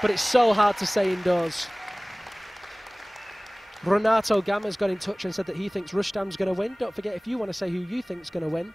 but it's so hard to say indoors. Renato Gamma's got in touch and said that he thinks Rustam's going to win. Don't forget, if you want to say who you think's going to win,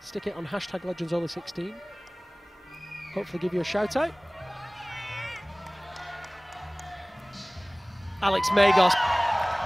stick it on hashtag LegendsOnly16. Hopefully give you a shout out. Alex Megos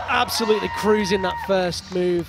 absolutely cruising that first move.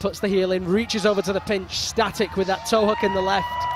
Puts the heel in, reaches over to the pinch, static with that toe hook in the left.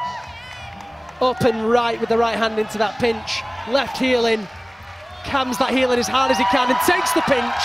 Up and right with the right hand into that pinch. Left heel in, cams that heel in as hard as he can and takes the pinch.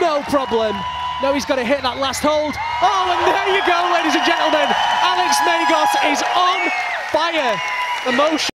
No problem. Now he's got to hit that last hold. Oh, and there you go, ladies and gentlemen. Alex Megos is on fire. Emotion.